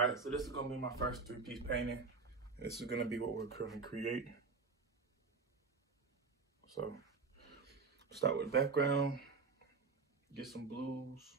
All right, so this is gonna be my first three-piece painting. This is gonna be what we're currently create. So, start with background, get some blues,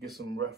get some rough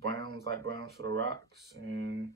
browns, light browns for the rocks, and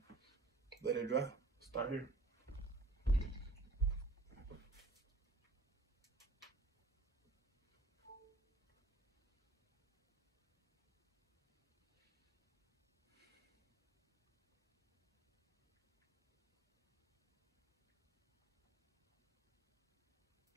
let it dry. Start here.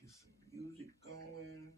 Get some music going.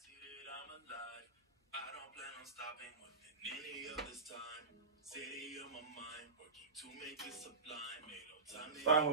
See that I'm alive. I don't plan on stopping within any of this time. City of my mind, working to make it sublime. Ain't no time to Fine with blue. rewind. It requires steady grind, but I still be lying. Get into that cash. Get up in that challenger, push it to the dash. Swerving while I'm rolling, Lord, I'm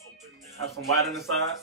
hoping that Have some white on the side.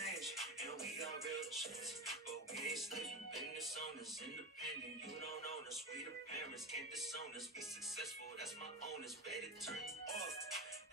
Change, and we got real chance. But we ain't slaves, we business owners, independent. You don't own us, we the parents, can't disown us. Be successful, that's my onus. Better turn off,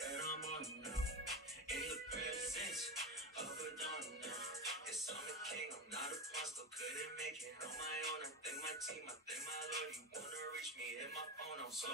that I'm on now. In the presence of a dawn now. Yes, I'm a king, I'm not a monster. Couldn't make it on my own. I thank my team, I thank my Lord. You wanna reach me, hit my phone, I'm so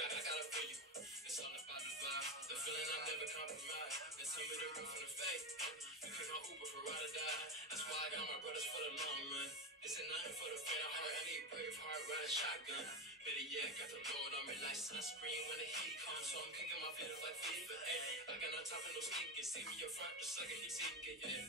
object. I gotta feel you. It's all about the vibe, the feeling I never compromise. Then tell me the root from the fake. You pick my Uber for ride or die. That's why I got my brothers for the long run. This ain't nothing for the faint of heart. I need brave heart, riding shotgun. Better yet, got the Lord on me like sunscreen when the heat comes. So I'm kicking my feet like FIFA. Ay, I got no time for no sneakers. See me up front, just like a heat yeah.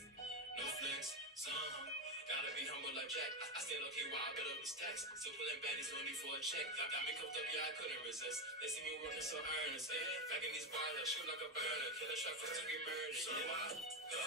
No flex, some. Gotta be humble like Jack. I, I stay low key while I build up this tax. Still pulling baddies, no need for a check. Got, got me cuffed up, yeah, I couldn't resist. They see me working so earnest. Ay, back in these bars, I shoot like a burner. Killer shot first to be murdered. So I go,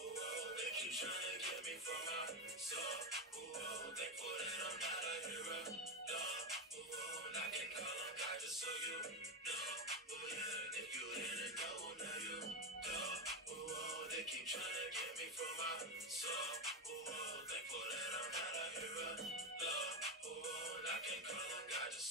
whoa, they keep trying to get me from my soul. Whoa, thankful that I'm not a hero. No, whoa, I can call on God just so you know. Oh yeah, and if you didn't know, now you know. Whoa, they keep trying to get me from my soul. Whoa,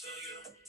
so you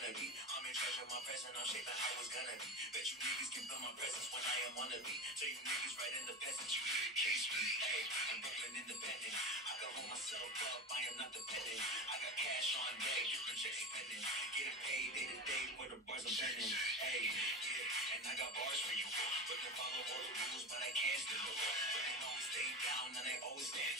wanna be. I'm in charge of my present, I'm shaping how it's gonna be. Bet you niggas can feel my presence when I am wanna be. Tell you niggas right in the peasants, you the case be. Hey, I'm Brooklyn independent. I can hold myself up, I am not dependent. I got cash. on deck, different checks spending. Getting paid day to day for the bars I'm bending. Hey, yeah, and I got bars for you. But they follow all the rules, but I can't the law. But they always stay down and they always stand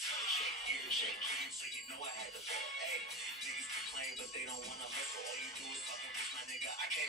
tall. Check here, check here, so you know I had the ball. Hey, niggas complain, but they don't wanna hustle. I'm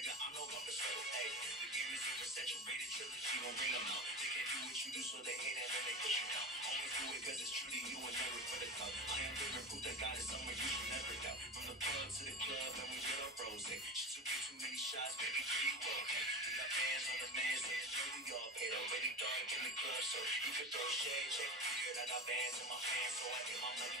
no longer. Hey, the game is oversaturated, trilogy won't bring them out. Can't do what you do, so they hate and then they push you down. Always do it cause it's true to you and never for the clout. I am living proof that God is somewhere you should never doubt. From the pub to the club and we get up rose. She took way too many shots, baby, girl, you okay. We got bands on the man, so you know we all paid. Already dark in the club, so you can throw shade, check here. I got bands in my hands, so I get my money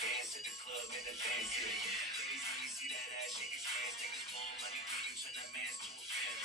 dance to the club in the dance. Yeah. Ladies, when you see that ass, shake his hands, niggas blowing money when you turn that man's to a fan.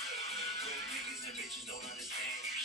Real niggas and bitches don't understand.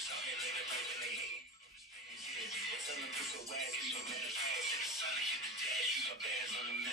Tell them piece of ass, in the past. Hit the sun and hit the dash, you got bands on the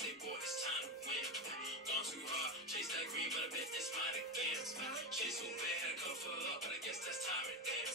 they boy, it's time to win. Gone too hard, chase that green, but I bet it's mine again. She's so bad, had to cover up, but I guess that's timing then.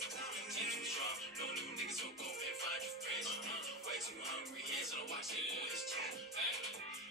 Team too strong, no new niggas, so go and find your friends. Uh-huh. Way too hungry, hands on the watch, they boy, it's time. Hey,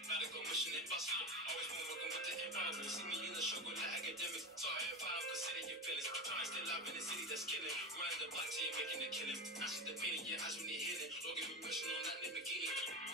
gotta go mission impossible. Always been working with the improbable. See me in the struggle, the academics. So I have five, consider your feelings. Trying to stay in the city that's killing. Running the block team, making a killing. I see the pain in your eyes when you're healing. Don't give me mission on that Lamborghini.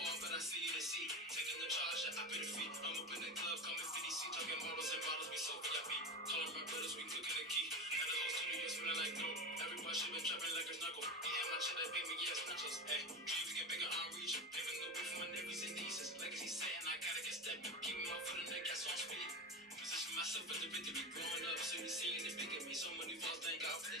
Wearing but I see it to. Taking the charge, I pay the fee. I'm up in the club, coming 50 C. Talking bottles and bottles, we so VIP. Calling my brothers, we cooking the key. And the whole studio smelling like dope. Everybody shit been trapping like a knuckle. Yeah, my shit, that pay me, yes, nachos. Hey, dreams get bigger, I'm reaching. Paving the way for my nephews and nieces. Legacy saying I gotta get stepping. Keep my foot on the gas on speed. Position myself at the victory. Growing up, so we seeing the big in me. So many falls, thank God for the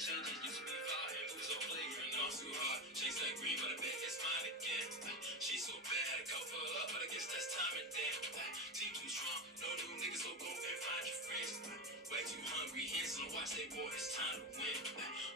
changes. Hands on the watch, they boy, it's time to win.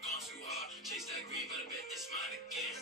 Gone too hard, chase that green, but I bet it's mine again.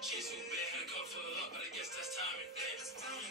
She's so bad, had to cover up, but I guess that's timing then.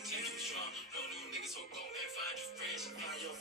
Team too strong, no new niggas, so go and find your friends.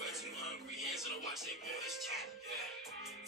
Way too hungry, hands on the watch, they boy, it's time.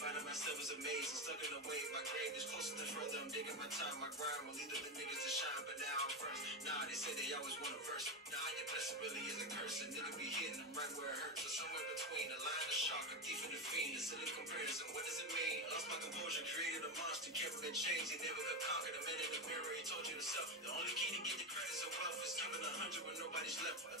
Finding myself is amazing, stuck in the wave. My grave is closer than further. I'm digging my time, my grind will lead the niggas to shine. But now I'm first. Nah, they say they always want a verse. Nah, your blessing really is a curse. A nigga be hitting them right where it hurts. So somewhere between a line of shark, a thief and a fiend. A silly comparison. What does it mean? Lost my composure, created a monster, kept it chains. He never could conquer the man in the mirror. He told you to self. The only key to get the credits of wealth is giving a hundred when nobody's left. I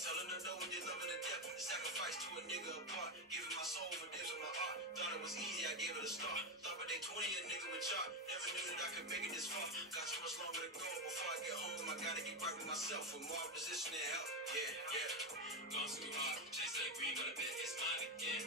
tell him to know when you're loving to death. Sacrifice to a nigga apart. Giving my soul for dips of my art. Thought it was easy, I gave it a start. Thought by day 20, a nigga would chart. Never knew that I could make it this far. Got so much longer to go before I get home. I gotta get right with myself for more position and help. Yeah, yeah. Gone too hard, chase that green, but I bet it's mine again.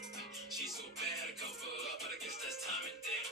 She's so bad, had to cover up, but I guess that's timing then.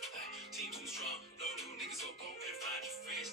Team too strong, no new niggas, so go and find your friends.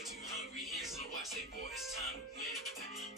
Way too hungry, hands on the watch, say boy, it's time to win.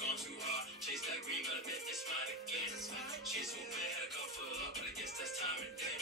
Gone too hard, chase that green, but I bet it's mine again. She's so bad, had to cover up, but I guess that's timing then.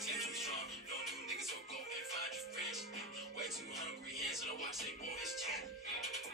Team too strong, no new niggas, so go and find your friends. Way too hungry, hands on the watch, say boy, it's time.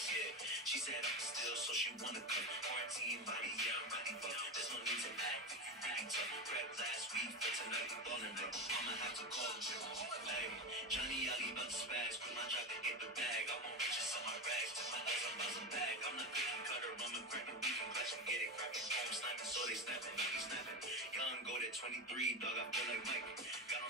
Yeah, she said I'm still, so she wanna come. Quarantine body, yeah, I'm ready, but there's no need to act if you really tough. Prep last week, but tonight we ballin', bro. I'ma have to call him. Hey, Johnny Ali about to spaz. Quit my job to get the bag. I won't reach just on my rags. Till my eyes, I'm buzzing back. I'm not cookie cutter, woman cracking, we can clutch and get it. Home snapping, so they snapping, we snapping. Young, go to 23, dog, I feel like Mike. Got on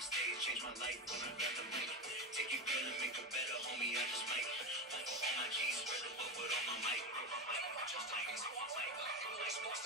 stage, changed my life when I got the mic. I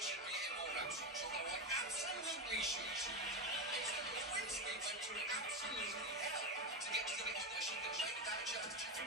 should be in rap songs, although I absolutely should. From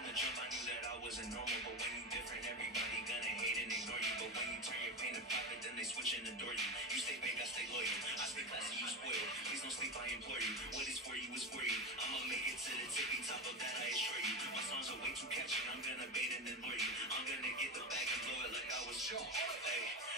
the jump, I knew that I wasn't normal. But when you different, everybody gonna hate and ignore you. But when you turn your pain to profit, then they switch and adore you. You stay I stay loyal. I stay classy, you spoil. Please don't sleep, I implore you. What is for you is for you. I'ma make it to the tippy top of that, I assure you. My songs are way too catchy, I'm gonna bait and you. I'm gonna get the bag and blow it like I was. Hey,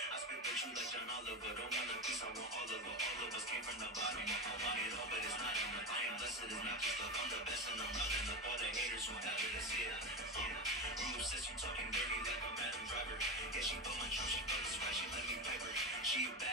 Spit like John Oliver. Don't want a piece, I want all of it. All of us came from the bottom. I want it all, but it's not enough. I am blessed, it's not just luck. I'm the best and I'm rounding up all the haters who doubted us. Yeah, yeah. You obsessed, you talking dirty like I'm Adam Driver. Yeah, she bought my trunk, she felt the scratch, she let me pipe her. She a bad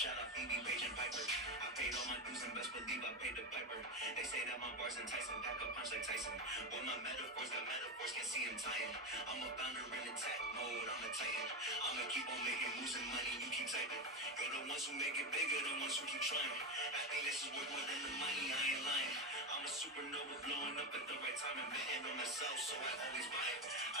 shout out Phoebe, Paige, and Piper. I paid all my dues and best believe I paid the piper. They say that my bars enticing, pack a punch like Tyson. But my metaphors got metaphors, can't see him tying. I'm a founder in attack mode, I'm a titan. I'ma keep on making moves and money, you keep typing. You're the ones who make it bigger, the ones who keep trying. Happiness is worth more than the money, I ain't lying. I'm a supernova blowing up at the right time and betting on myself, so I always buy it. I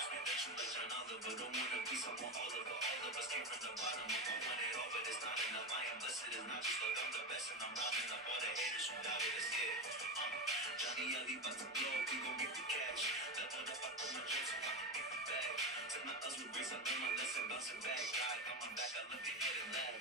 spit that truth like John Oliver, don't want a piece, I want all of. All of us came from the bottom I want it all, but it's not enough. I am blessed, it's not just luck, I'm the best, and I'm rounding up all the haters who doubted us. Yeah, um, Johnny Ali about to blow, we gon' get the cash. Leveled up, I put my on, I can get the bag. Took my L's with grace, I learned my lesson, bouncing back. God got my back, I left your head and laugh.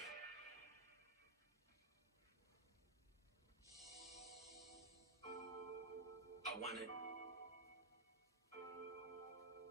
I want it.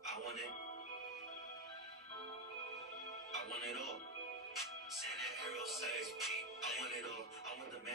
I want it.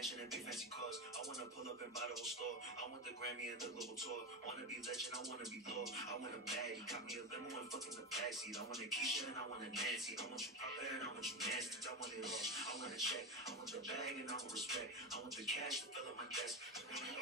Mansion and big fancy cars. I wanna pull up and buy the whole store. I want the Grammy and the global tour. Wanna be legend, I wanna be low. I want a baddie, got me a limo and fucking the backseat. I want a Keisha and I want a Nancy. I want you proper and I want you nasty. I want it all. I want a check. I want the bag and I want respect. I want the cash to fill up my desk. I.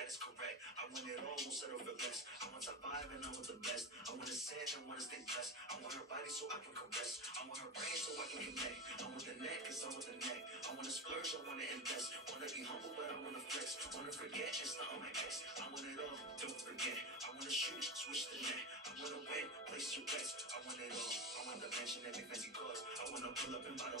That is correct. I want it all. Won't settle for less. I want top five and I want the best. I want to sand and want to stay blessed. I want her body so I can caress. I want her brain so I can connect. I want the neck cause I want the neck. I want to splurge, I want to invest. To be humble, but I want to flex. Want to forget, it's not on my ex. I want it all, don't forget. I want to shoot, switch the net. I want to win, place your bets. I want it all. I want the mansion big fancy cars. I want to pull up and buy the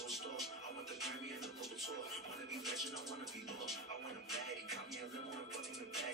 whole store. I want the Grammy and the global tour. Want to be legend, I want to be law. I want a baddie, got me a limo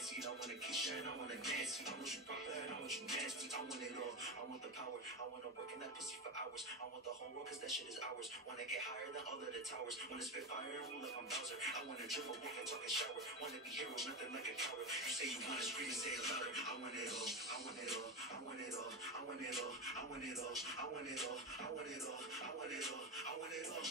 backseat. I want a Keisha and I want a Nancy. I want you proper and I want you nasty. I want it all. I want the power. I want to work in that pussy for hours. I want the whole world cause that shit is ours. Wanna get higher than all of the towers. Wanna spit fire and roll up on Bowser. I wanna dribble, walk and talk and shower. Wanna be hero, nothing like a coward. You say you wanna scream and say it louder. I want it all. I want it all. I want it all. I want it all. I want it all. I want it all. I want it all. I want it all. I want it all.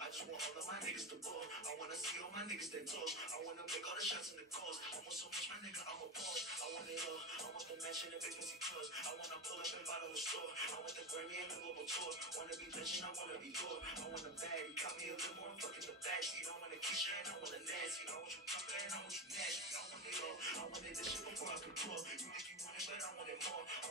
I just want all of my niggas to ball. I wanna see all my niggas that talk. I wanna make all the shots in the calls. I want so much, my nigga, I'm a pause. I want it all. I want the mansion and big fancy cars. I wanna pull up and buy the whole store. I want the Grammy and the global tour. Wanna be legend, I wanna be Lord. I want a baddie, got me a limo and fucking the backseat. I want a Keisha and I want a Nancy. I want you proper and I want you nasty. I want it all. I wanted this shit before I could pour. You think you want it, but I want it more. I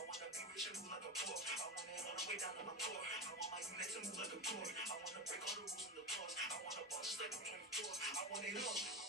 wanna be rich and move like a poor. I want it all the way down to my core. I want my unit to move like a core. I wanna break all the rules and the laws. I wanna ball just like I'm 24. I want it all.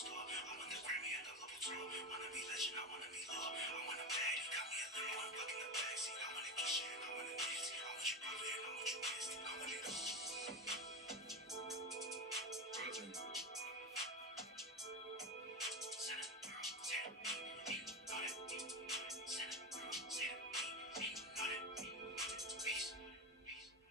Store. I want the Grammy and the tour. Wanna be legend,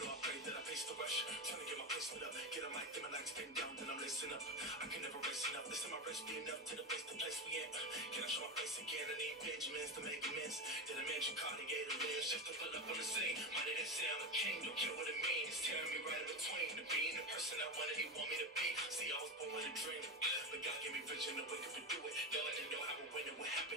then I pace the rush. Trying to get my placement up. Get a mic, then my legs bend down, then I'm lacing up. I can never race enough. This time my race be enough to the place, the place we at. Can I show my face again? I need Benjamins to make amends. Did I mention Cartier the lens just to pull up on the scene? Might it say I'm a king, don't care what it means. Tearing me right in between the being the person I wanted, he want me to be. See, I was born with a dream, but God gave me vision to wake up and do it. Though I didn't know how or when it would happen,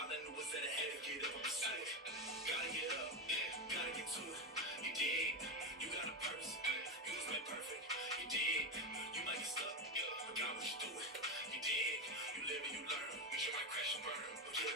all I knew was that I had to get up and pursue it. Gotta get up, gotta get to it.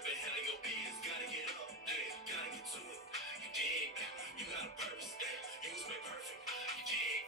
And handle your. Gotta get up, yeah, gotta get to it. You dig? You got a purpose. You was made perfect. You dig?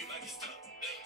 You might get stuck,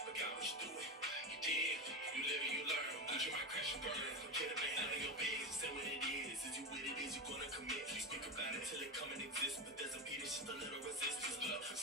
but God what you do it. You dig? You live and you learn. You might crash and burn, and handle your biz. Say what it is. Is you what it is? You gonna commit. You speak about it till it come and exist, but there's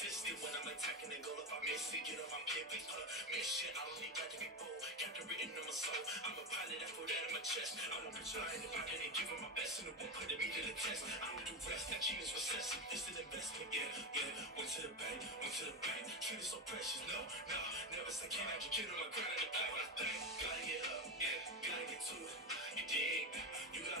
persistent when I'm attacking the goal. If I miss it, get on my pivot. Uh, mission. I don't need God to be bold. Got the written on my soul. I'm a pilot. I put that in my chest. I won't be blind if I didn't give him my best, and it won't put me to the test. I don't do rest. That cheat is recession. It's an investment. Yeah, yeah. Went to the bank. Went to the bank. Treat it so precious. No, no. Never say can't. I just get on my grind in the back. I think. Gotta get up. Yeah. Gotta get to it. You dig? You got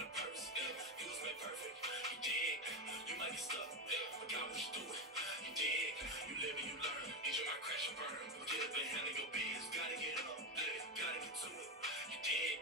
a purpose. Yeah. You was made perfect. You dig? You might get stuck. Yeah. But God what you do it. You dig? You live and you learn. And you might crash and burn. Get up and handle your biz. Gotta get up. Yeah. Gotta get to it. You dig?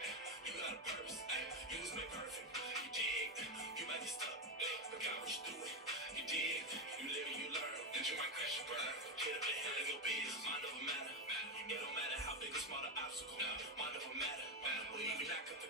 You got a purpose. Ay, you was made perfect. You dig? You might get stuck. Yeah. But God what you do it. You dig? You live and you learn. And you might crash and burn. Get up and handle your biz.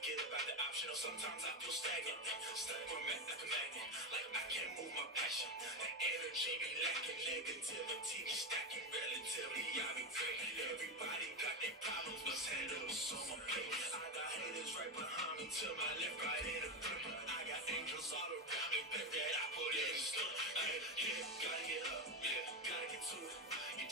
Forget about the optional. Sometimes I feel stagnant. Stuck where I'm at like a magnet. Like I can't move my passion. That energy be lacking. Negativity be stacking. Relatively, I be great. Everybody got their problems. Must handle on my plate. I got haters right behind me. To my left, right, and a gripper. I got angels all around me. Bet that I put in the stuff. Ay, yeah, gotta get up. Yeah, gotta get to it. You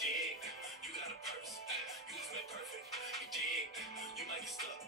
dig? You got a purpose. You was made perfect. You dig? You might get stuck.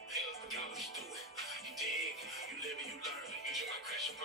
You?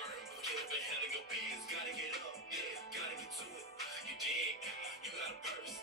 You got a purpose.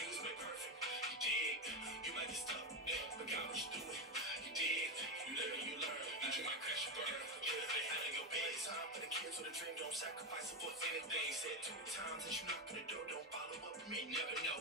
You was made perfect. You? You might get stuck. But God what you. You? You and you learn. You might crash and burn. Time for the kids dream. Don't sacrifice for anything. Said two times that you knock on the door. Don't follow up with me. Never know.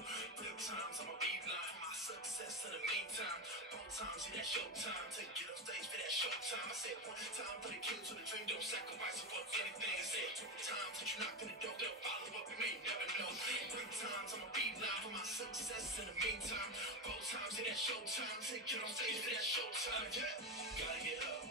Times I'ma be blind my success in the meantime. Times, see that show time. To get up stage for that show time. I said one time for the kids with a dream. Don't sacrifice it for anything. Said two times that you knock on the door. Don't follow up with me. Never know. Three times I'ma be blind for my success in the meantime. Both times, see that show time. To get on stage for that show time. Yeah. Gotta get up.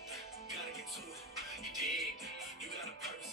Gotta get to it. You dig? You got a purpose.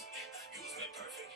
You was made perfect.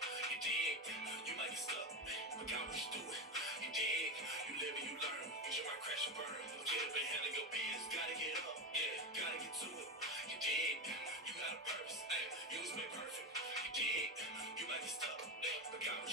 You dig? You might get stuck. But God what you do it. You dig? You live and you learn. You might crash and burn. Get up and handle your biz. Gotta get up. Yeah, gotta get to it. You dig? You got a purpose. Ay, you was made perfect. You dig? You might get stuck. But God what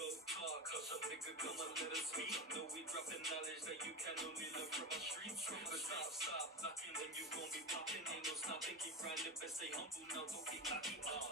Gold talk. Hush up, nigga, come on, let us speak. No, we dropping knowledge that you can only learn from our streets. But stop, stop, knocking, then you gon' be popping. Ain't no stopping, keep grinding, best stay humble. Now don't get cocky. Uh,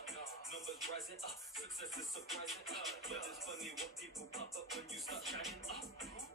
numbers rising, uh, success is surprising. Uh, but it's funny what people pop up when you start shining. Uh,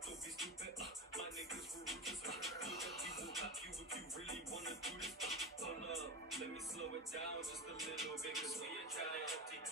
don't be stupid, uh, my niggas were ruthless. Uh, know that we you if you really wanna do this. Uh, hold up, let me slow it down just a little bit. Cause we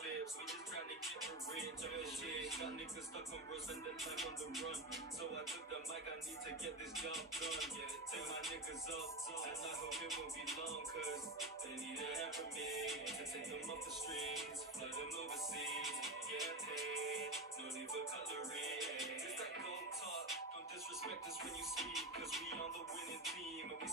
we just trying to get a rich on shit. Got niggas stuck on verse and then life on the run. So I took the mic, I need to get this job done. Yeah, take my niggas up. And I hope it won't be long, cause they need a hand from me. to take them off the streets, fly them overseas. Get paid, no need for cutlery. It's that gold talk. Don't disrespect us when you speak, cause we on the winning team and we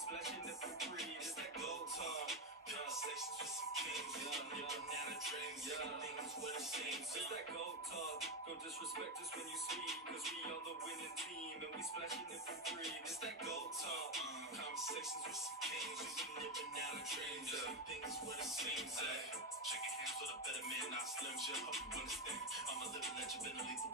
splashing it for free. It's that gold talk. Conversations with some kings, yeah, living out of dreams, yeah. Things what it seems. It's that gold talk. Don't disrespect us when you speak, cause we are the winning team, and we splashing it for free. It's that gold talk. Uh, conversations with some kings, we've been nipping out of dreams, yeah. Things what it seems, yeah. your hands for the better man, not Slim Jim. Hope you understand. I'm a living legend, been a lethal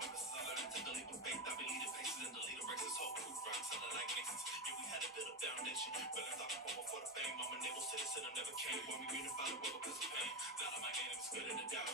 weapon, solid. I take a leap of faith, I be leading paces and delete a racist whole crew, rock, selling like Masons. Yeah, we had a bit of foundation, but I thought I for the fame. I'm a naval citizen, I'm never came. When we the world of pain. Not good in the doubt.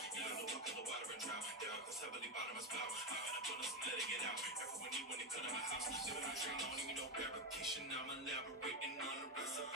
Walk the water and drown. Down, cause heavily bow. I'm in a bonus, I'm letting it out. Everyone need when they come to my house. Living my dream, I don't even know. I'm elaborating on the recipe.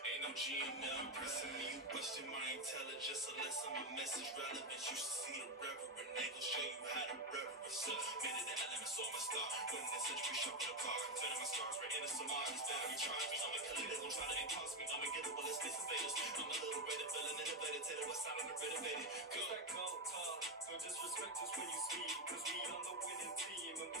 No impressing me. You question my intelligence unless I'm a message relevant. You should see the reverend. They gon' show you how to reverence up. Made it the elements on my star. Winning the century, shopping the car. Turning my scars right into some. Instead of recharge me, I'm a killer. They gon' try to encompass me. I'm a get the ballistic invaders. I'm a little rated, feeling innovative. Tell it what's sounding and renovated. Go. That gold talk. Don't disrespect us when you speak. Cause we on the winning team and we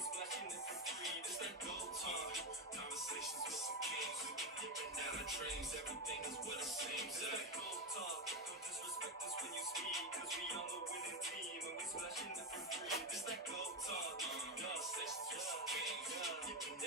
splashing it for free. It's that gold talk. Conversations with some kings. We be living out our dreams. Everything seems. Talk. Don't disrespect us when you speak. Cause we on the winning team and we free. Gold talk. Uh, some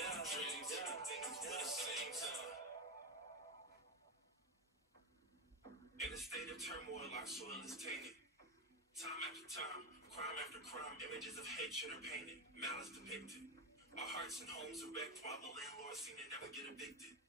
our dreams. Seems. In a state of turmoil, our soil is tainted. Time after time, crime after crime, images of hatred are painted, malice depicted. Our hearts and homes are wrecked while the landlords seem to never get evicted.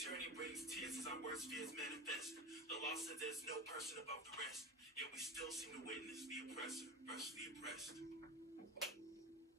Tyranny brings tears as our worst fears manifest. The law says there's no person above the rest, yet we still seem to witness the oppressor versus the oppressed.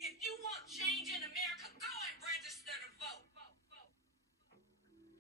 If you want change in America, go and register to vote.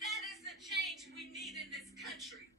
That is the change we need in this country.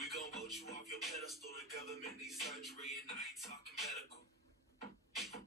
We gon' vote you off your pedestal. The government needs surgery, and I ain't talking medical.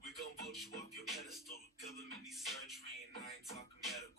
We gon' vote you off your pedestal. The government needs surgery, and I ain't talking medical.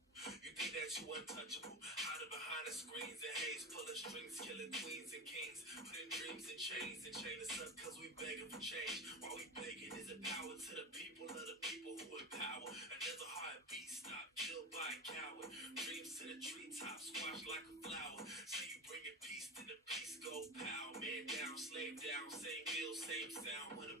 You think that you untouchable? Hiding behind the screens and haze, pulling strings, killing queens and kings, putting dreams in chains and chain us up cause we begging for change. While we begging, is it power to the people of the people who empower? Another heartbeat stop, killed by a coward. Dreams to the treetops, squashed like a flower. Say you bringing peace, then the peace go pow. Man down, slave down, same bill, same sound. When a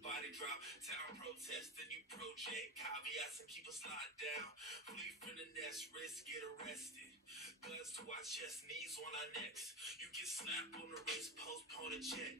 body drop, Chest, knees on our necks. You get slapped on the wrist, postpone a check.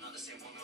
Not the same one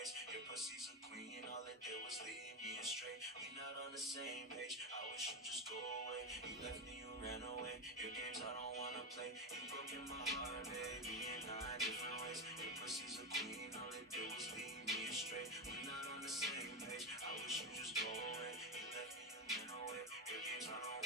ways. Your pussy's a queen, all it did was leave me astray. We not on the same page, I wish you'd just go away. You left me, you ran away. Your games I don't wanna play. You broke in my heart, baby, in nine different ways. Your pussy's a queen, all it did was leave me astray. We not on the same page, I wish you'd just go away. You left me, you ran away. Your games I don't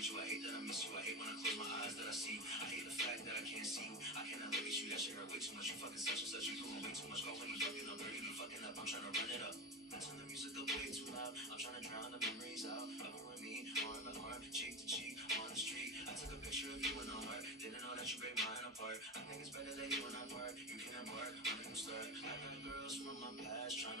need you, I hate that I miss you, I hate when I close my eyes that I see you. I hate the fact that I can't see you. I cannot look at you, that shit hurt way too much. You fucking such and such, you doing way too much. Call when you fucking up, girl, you be fucking up. I'm trying to run it up. I turn the music up way too loud. I'm trying to drown the memories out you and me, arm to arm, cheek to cheek, on the street. I took a picture of you in the heart. Didn't know that you break mine apart. I think it's better that you and I part. You can embark on a new start. I got girls from my past trying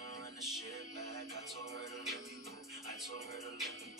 to run the shit back. I told her to let me go. I told her to let me grow.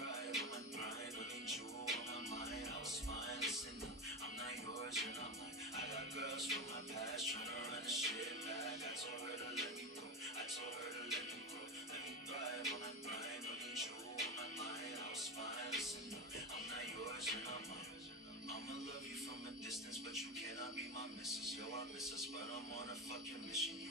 Thrive on my. Don't need you on my mind. I was fine. Listen up. I'm not yours, you're not mine. I got girls from my past trying to run the shit back. I told her to let me go. I told her to let me grow. Let me thrive on my. Don't need you on my mind. I was fine. Listen up. I'm not yours, you're not mine. I'ma love you from a distance, but you cannot be my missus. Yo, I miss us, but I'm on a fucking mission. You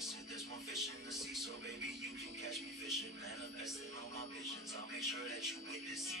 miss it. There's more fish in the sea, so baby, you can catch me fishing. Manifesting all my visions. I'll make sure that you witness.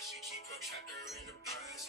She keep her in the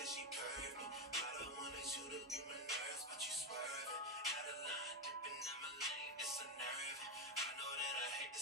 she me. I want you to be my nurse, but you swerving. Out of line, dipping out my lane, it's unnerving. I know that I hate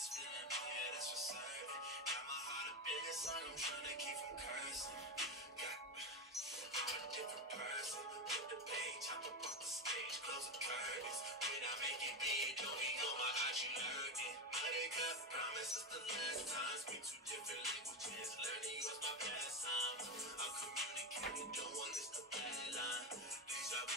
oh yeah, that's for. Got my heart a I'm keep from cursing. Got I'm a different person. Flip the page, hop up off the stage, close the curtains.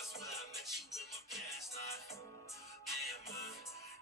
I swear I met you in my past life. Damn, man,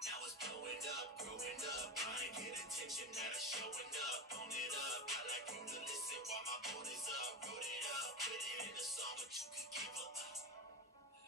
now it's blowing up, growing up. I ain't get attention, now it's showing up. Own it up, I like you to listen while my boat is up. Wrote it up, put it in a song, but you could give up.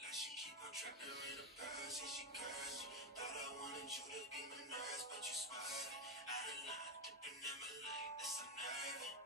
Like she keep her tractor in a purse, and she curves. Thought I wanted you to be my nurse, but you swerving. Out of line, dipping in my lane, that's unnerving.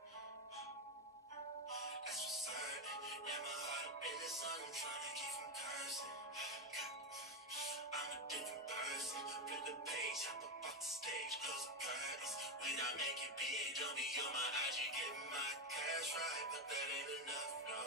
That's for certain. Yeah, my heart up in this song, I'm trying to keep different person. Flip the page, hop up off the stage, close the curtains. When I make it big, don't be on my IG, getting my cash right, but that ain't enough, no.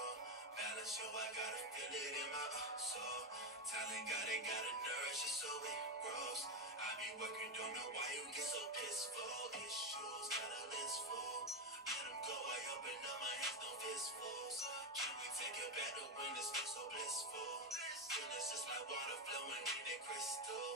Balance, yo, I gotta feel it in my uh, soul. Talent got it, gotta nourish it so it grows. I be working, don't know why you get so pissful. Issues, got a list full. Let 'em go, I open up my hands, no fistfuls. Can we take it back to when this feels so blissful? Feelings just like water flowing in a crystal.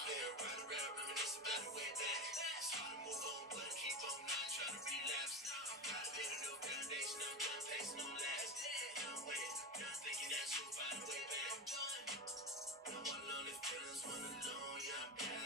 Clear right around, reminiscing about the way back. It's hard to move on, but keep on not trying to relapse. Gotta build a new foundation, I'm done pacing on last. Done waiting, done thinking that you'll find a way back. No more lonely feelings when alone, yeah, I'm past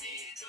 Yeah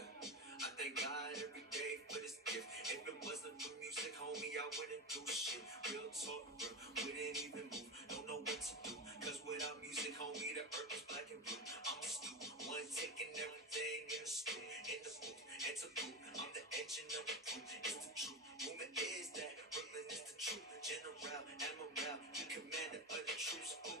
thank God every day for this gift. If it wasn't for music, homie, I wouldn't do shit. Real talk, bro, wouldn't even move. Don't know what to do. Cause without music, homie, the earth is black and blue. I'm a stew, one taking everything in the stew, in the booth, and to boot. I'm the engine of the proof. It's the truth. Rumor is that Brooklyn is the truth. General, Admiral, you commander of the troops. Ooh,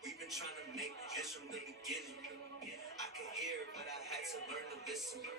we've been trying to make this from the beginning. I could hear, but I had to learn to listen.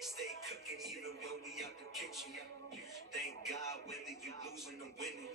Stay cooking even when we out the kitchen. Thank God whether you losing or winning.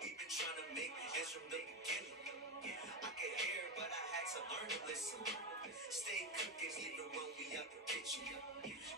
We've been trying to make this from the beginning. I could hear, but I had to learn to listen. Stay cooking even when we out the kitchen.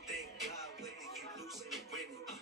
Thank God whether you losing or winning. Uh,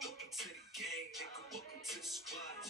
welcome to the game, nigga. Welcome to the squad.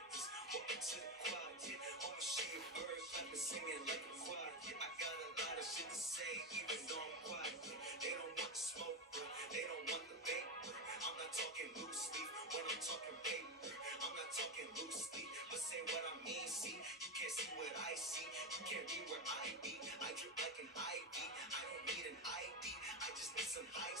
Some high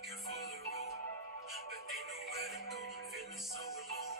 looking for the road, but ain't nowhere to go. Feeling so alone.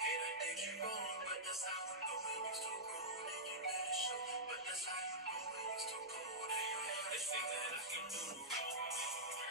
And I did you wrong, but that's how it go when you still grown and you let it show. But that's how you roll when you still cold and your heart is frozen. that I can do wrong.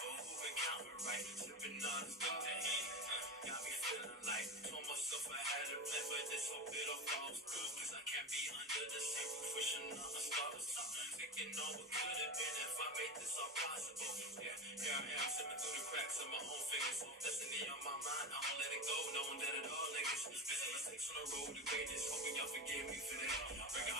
Oh, who can right? Sipping on dark hand. Got me feeling like told myself I had a plan, but this hope it all falls through. Cause I can't be under the same roof, wishing on a star. Thinking all what could have been if I made this all possible. Yeah, here I am, slipping through the cracks of my own fingers. Destiny on my mind, I won't let it go, knowing that it all lingers. Missing mistakes on the road to greatness, hoping y'all forgive me for that. Breaking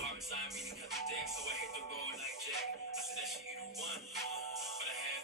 hearts, I mean, to cut the deck, so I hit the road like Jack. I said that shit, you the one.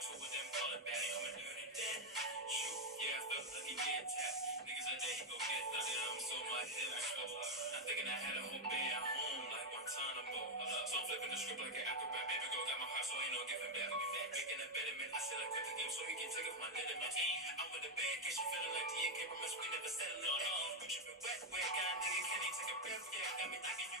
Two of them calling back, I'm a dirty dad. Shoot, yeah, I felt like he did tap. Niggas are there, he go get nothing, I'm so my head. I'm thinking I had a whole bay at home, like So I'm flipping the script like an acrobat, baby girl got my heart, so ain't no giving back. Making a betterment, I said I quit the game so he can take off my letterman. I'm with the bad case, she feeling like DNK promise we never settle it. You tripping wet, wet guy, nigga, can he take a breath? Yeah, I got me knocking you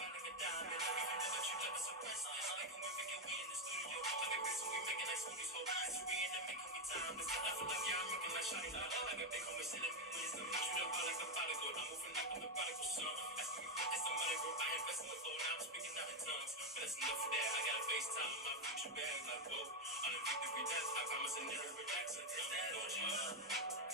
out like a diamond. I even know that you us so restless. Like when we making we in the studio, like a so we making like smoothies. On, so we in the making me time. But I feel like yeah, I'm looking like shawty. Like a big homie sending me wisdom. You know, I like a prodigal. I'm moving like I'm the prodigal son. Asking me what is somebody, bro. I invest in the flow, now I'm speaking out in tongues. But that's enough for that. I got a FaceTime in my future bag, like whoa. On a victory dance, I promise I never relax. I It's that OG.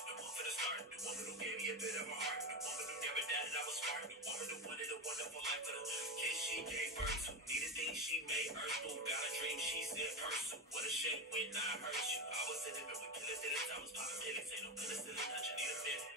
The one for the start, the woman who gave me a bit of a heart, the woman who never doubted I was smart, the woman who wanted a wonderful life, the kid she gave birth to, needed things she made earth through, got a dream she said pursue. What a shame when I hurt you. I was in it, but we killers it. I was popping pills, ain't no penicillin, I just need a minute.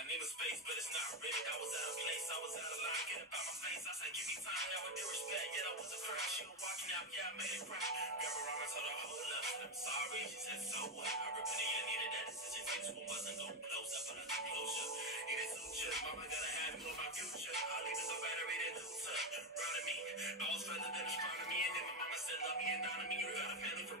I need a space, but it's not ready. I was out of place, I was out of line. Get up out my face. I said, give me time, now with respect. Yet I was a crush. She was walking out, yeah, I made it cry. Grab her arm, I told her, hold up. I'm sorry. She said, so what? I repented, I needed that decision. Fix what wasn't to close. I put her to closure. Needed suture. Mama gotta have me on my future. I'll leave no battery to do touch. Running me. I was further than astronomy. And then my mama said, love me and honor me. You got a family for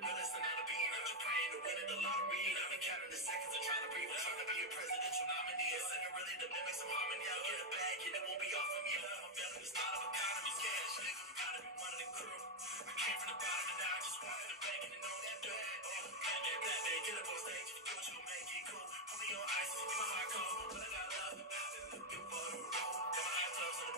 real, that's not a being. I'm just praying to win the lottery. And I've been counting the seconds and trying to breathe. I'm trying to be a presidential nominee. A second really to mimic some harmony. I'll get a bag and it won't be off of me. I'm feeling the start of economy. Cash, nigga, we gotta be one of the crew. I came from the bottom and now I just in the bank and know that bag. Oh, that, that, that, that. Get up on stage if you do what you make it cool. Put me on ice, get my heart cold. But I got love. Been looking for the road. Got my eyes closed on the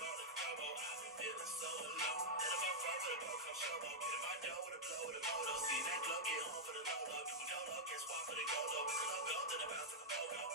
boat like a rowboat. I've been feeling so alone. Then I'm up front with a boat, come showboat. Get in my dough with a blow with a moto. See that glow, get home for the low-low. Do a dolo, get swap for the go-go. Make a logo, then I bounce like a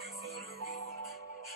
looking for the road,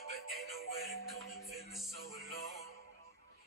but ain't nowhere to go. Feeling so alone.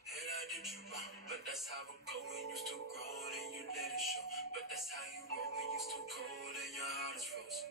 And I get you wrong. But that's how it when you still grow and you let it show. But that's how you roll when you still cold and your heart is frozen.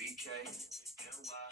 BK, NY,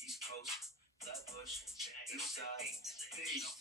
East Coast, Flatbush, East Side, Beast.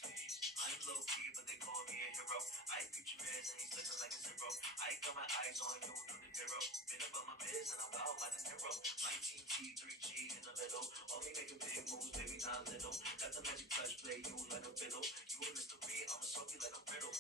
I'm low key, but they call me a hero. I picture Rez and he's looking like a zero. I got my eyes on you, no the zero. Been about my biz and I'm out by the zero. My team T3G in the middle. Only making big moves, baby, not little. Got the magic touch, play you like a fiddle. You a mystery, I'ma soak you like a riddle.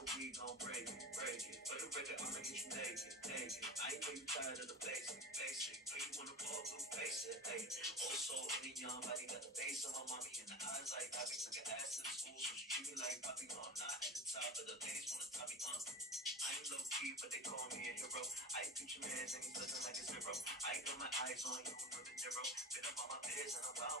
We gon' break it, break it. For the record, I'ma get you naked, naked. I know you tired of the basic, basic. Know you wanna ball blue, face it, hey. Also, any young body got the face on my mommy and the eyes like Poppy. Took an ass to the school, so she treat me like Poppy. No, I'm not at the top, but the ladies wanna top me, uh. I'm low key, but they call me a hero. I picture mans and he's looking like a zero. I got my eyes on you, no the zero. Been up biz and I'm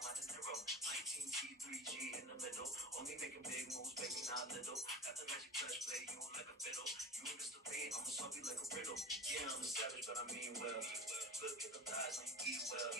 by the zero. My team T3G in the middle. Only making big moves, baby, not little. Got the magic touch, play you like a fiddle. You Mr. Bean, I'ma like a riddle. Yeah, I'm a savage, but I mean well. Look at the thighs and you eat well.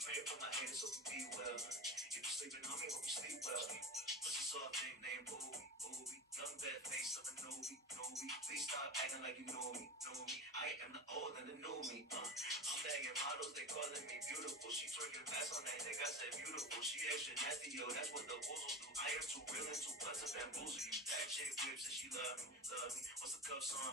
Pray for my haters, so you be well. If you're sleeping on me, hope you sleep well. Pussy soft, nickname Booby, Booby. Young bad face of a newbie, newbie. Please stop acting like you know me, know me. I am the old and the new me. Uh, I'm models, they calling me beautiful. She twerking fast on that dick, I said beautiful. She extra nasty, yo, that's what the bulls will do. I am too real and too blunt to bamboozle you. That chick whips and she love me, love me. Once the cuffs on,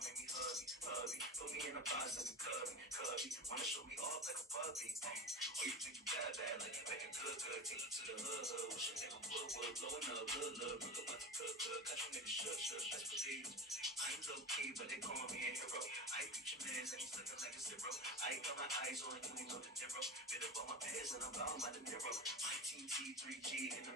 make me hug me, hug me. Put me in a box like a cubby, cubby. Wanna show me off like a puppy. Or you think you bad, bad, like you making good, good. Take you to the hood, hood. Wish your nigga would, would. Blowing up, look, look. Look about the cook, cook. Got you niggas shook, shook. That's what they I'm low key, but they call me a hero. I picture mans and he's looking like a zero. I got my eyes on you, know the zero. Bit up on my pants and I'm bound by the narrow. Team T3G in the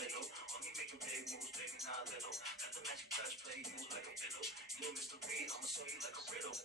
middle. Only making big moves, baby, not little. Got the magic touch, play you like a fiddle. You a Mr. B, I'ma show you like a riddle.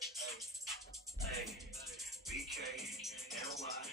Hey, hey, BK, NY,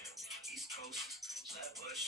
East Coast, Flatbush,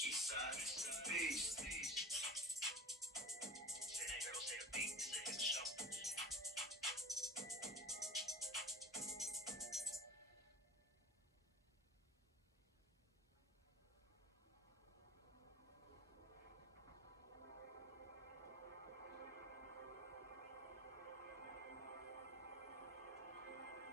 East Side, Beast.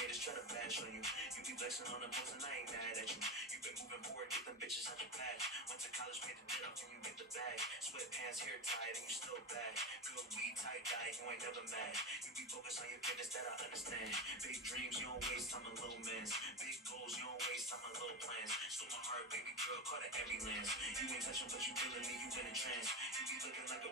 Haters, try to bash on you. You be flexing on the post and I ain't mad at you. You been moving forward, get them bitches out your path. Went to college, paid the debt off, and you get the bag. Sweatpants, hair tied, and you still bad. Good weed, tight dye, you ain't never mad. You be focused on your business, that I understand. Big dreams, you don't waste time on little mans. Big goals, you don't waste time on little plans. Stole my heart, baby girl, caught it every lance. You ain't touching, but you feeling me, you in a trance. You be looking like a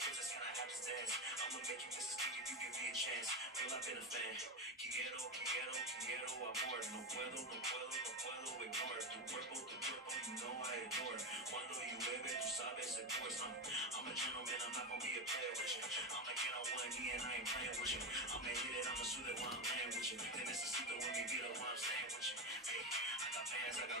princess, can I have this dance? I'ma make you Mrs. King if you give me a chance. Girl, I've been a fan. Quiero, quiero, quiero amor. No puedo, no puedo, no puedo ignore. Tu cuerpo, tu cuerpo, you know I adore. Cuando llueve, tú sabes it pours. Uh, I'm a gentleman, I'm not gonna be a player with you. I'ma get on one knee and I ain't playing with you. I'ma hit it, I'ma shoot it while I'm playing with you. Te necesito when we get up while I'm staying with you. Hey, I got fans, I got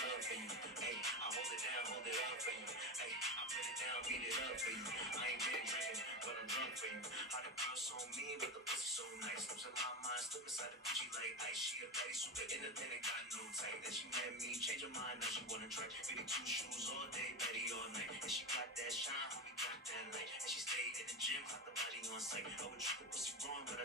love for you. Hey, I hold it down, hold it up for you. Hey, I put it down, beat it up for you. I ain't been drinking, but I'm drunk for you. How the girl so mean, but the pussy so nice. Losing my mind, slip inside the Gucci like ice. She a baddie, super independent, got no type. Then she met me, change her mind, now she wanna try. Fitty two shoes all day, Betty all night. And she got that shine, homie got that light. And she stayed in the gym, caught the body on sight. I would treat the pussy wrong, but I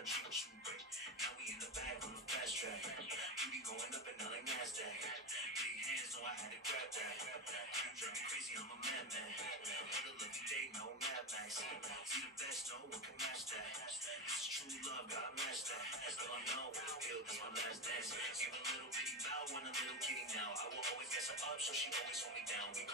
treat you. Now we in the bag on the fast track. Booty going up and down like Nasdaq. Big hands, so I had to grab that. You drive me crazy, I'm a madman. What a lucky day, no Mad Max. See the best, no one can match that. This is true love, gotta match that. Still I know, ill, this my last dance. Give a little bitty bow, want a little kitty now. I will always gas her up, so she always hold me down. We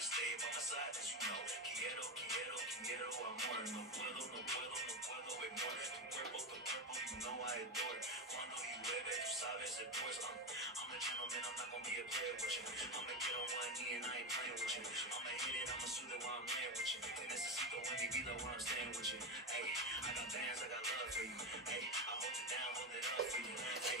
I adore. Cuando you llueve, tú sabes it pours. I'm a gentleman, I'm not gonna be a player with you. I'ma get on one knee and I ain't playing with you. I'ma hit it, I'ma shoot it while I'm laying with you. And necesito en mi vida while I'm staying with you. Hey, I got bands, I got love for you. Hey, I hold it down, hold it up for you. Hey,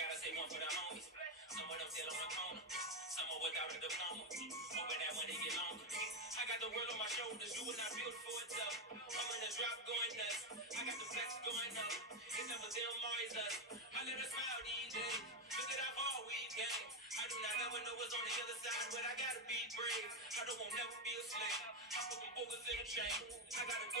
a chain. I gotta go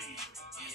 electrifying.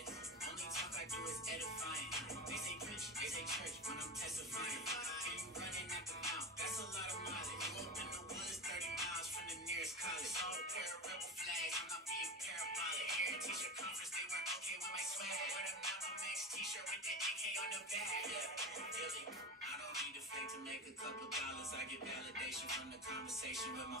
Yeah, only talk I do is edifying. They say preach, they say church when I'm testifying. And you running at the mouth, that's a lot of mileage. You up in the woods, 30 miles from the nearest college. Saw a pair of rebel flags, I'm not being parabolic. Here, t-shirt conference, they weren't okay with my swag. Wear the Malcolm X t-shirt with the AK on the back. Yeah, really, I don't need to fake to make a couple dollars. I get validation from the conversation with my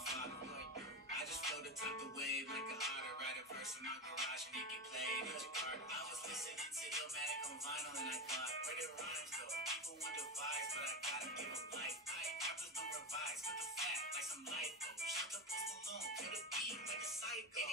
father. I just float atop the wave like an otter. Write a verse in my garage and it get played in Jakarta. I was listening to Illmatic on vinyl and I thought, where did rhymes go? People to vibes, but I gotta give them life. I rappers don't revise, put the fat like some bulb. Shut the post alone, kill the beat like a psycho.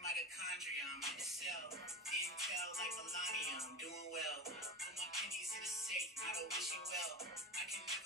mitochondria, I'm in the cell. Intel like Melania, I'm doing well. Put my pennies in the safe, not a wishing well. I can never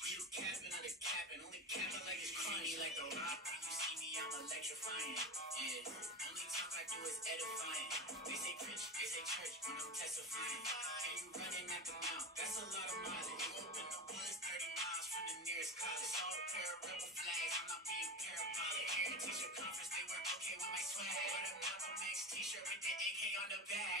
electrifying. Yeah, only talk I do is edifying. They say preach, they say church, when I'm testifying. And you running at the mouth, that's a lot of mileage. You open the woods 30 miles from the nearest college. Saw a pair of rebel flags, I'm not being parabolic. Heritage of conference, they weren't okay with my swag. But a Malcolm t-shirt with the AK on the back.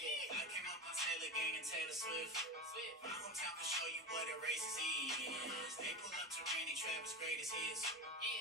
Yeah, I came up on Taylor Gang and Taylor Swift. My hometown can show you what a racist Randy Travis' greatest hits.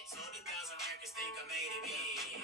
Sold a thousand records, think I made it big.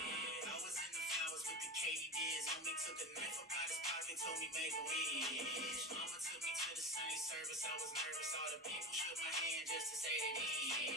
I was in the flowers with the Katie Diz. Homie took a knife up out his pocket, told me make a wish. Mama took me to the Sunday service, I was nervous. All the people shook my hand just to say they did.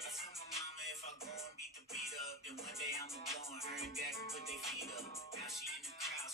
I told my mama if I go and beat the beat up, then one day I'ma go on her and dad can put their feet up. Now she in the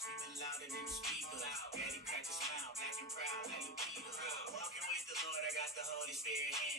screaming louder than the speaker. Daddy a smile, black and proud, like Lupita. Walking with the Lord, I got the Holy Spirit me.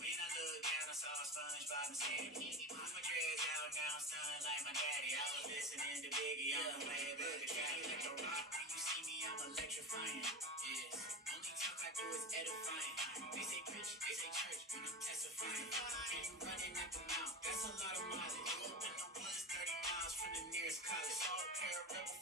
When I looked down, I saw SpongeBob and Sandy. Put my dreads out now, son, like my daddy. I was listening to Biggie on the way back to Cali. Like a rock, when you see me, I'm electrifying. Yes, only talk I do is edifying. They say preach, they say church, when I'm testifying. And running at the mouth, that's a lot of mileage. You open the woods 30 miles from the nearest college. Saw a pair of rebel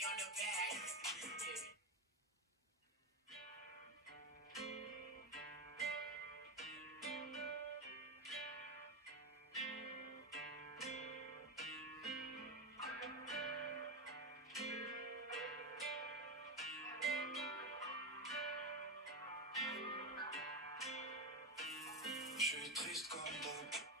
Je suis triste comme d'hab.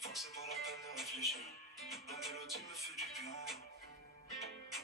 Forcé par la peine de réfléchir. La mélodie me fait du bien.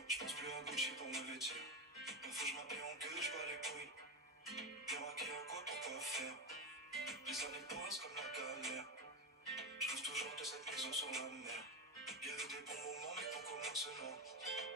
Je pense plus à Gucci pour me vêtir. Que je m'habille en queue, je bats les couilles. Y'aura qui a quoi pour quoi faire? Les années passent comme la galère. Je rêve toujours de cette maison sur la mer. Il y a eu des bons moments, mais ce noir.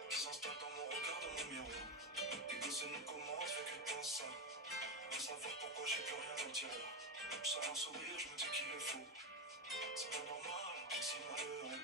Qui s'installe dans mon regard, dans mon miroir. Et que c'est nous commence, fait que pas ça. À savoir pourquoi j'ai plus rien le tiroir. Je sors un sourire, je me dis qu'il est fou. C'est pas normal, si malheureux.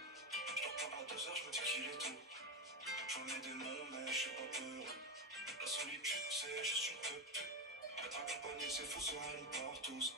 Je dors pas à deux heures, je me dis qu'il est tôt. Je vois mes démons, mais je suis pas peureux. La solitude, c'est juste une pute. Être accompagné, c'est fou, sera une part tous.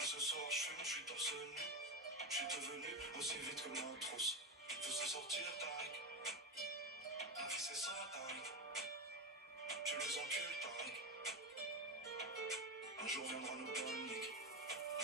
Et ce soir, je fume, je suis torse nu. Je suis devenu aussi vite que ma trousse. Faut se sortir, Tariq. La vie, c'est ça, Tariq. Tu les encules, Tariq. Un jour viendra nos paniques.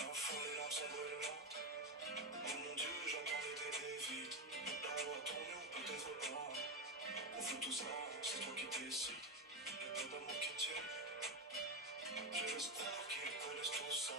Enfin, les larmes sont brûlantes. Oh mon dieu j'attendais t'aider vite Ah ouais ton nom peut-être pas On fait tout ça c'est toi qui décide Et peux pas m'enquêter Je laisse croire qu'ils connaissent tout ça.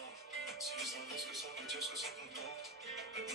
S'ils appellent ce que ça veut dire ce que ça comporte.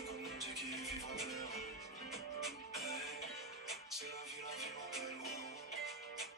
Comme mon Dieu, qui vivent en mer c'est la vie, la vie en belle loi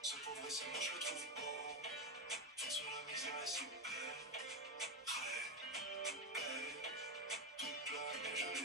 Ce pauvre c'est moi je le trouve pas sur la misère super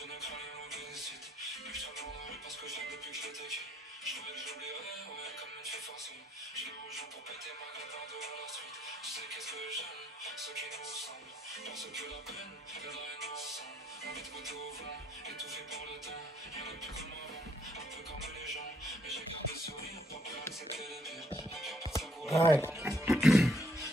je ne crains rien au décide. Mais je traîne dans la rue parce que j'aime depuis que je l'étais. Je trouvais que j'oublierais, ouais, comme une fille forcée. Je les rejoins pour péter ma de la street. Tu sais qu'est-ce que j'aime, ce qui nous ressemble. Parce que la peine la haine ressemblent. Envie de goûter au vent, étouffé par le temps. Y'en a plus comme avant, un peu comme les gens. Mais j'ai gardé le sourire, pas pour accepter les pires. On prend pas sa couleur. Alright.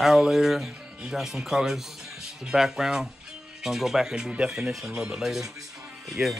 Hour later, we got some colors, the background. Gonna go back and do definition a little bit later. But yeah.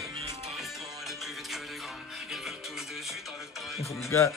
That's what we got.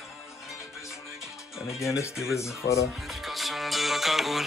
And again, this is the original photo. Tatoué.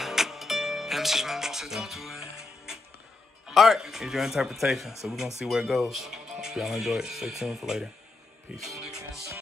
Alright, here's your interpretation. So we're gonna see where it goes. Y'all enjoy it. Stay tuned for later. Peace.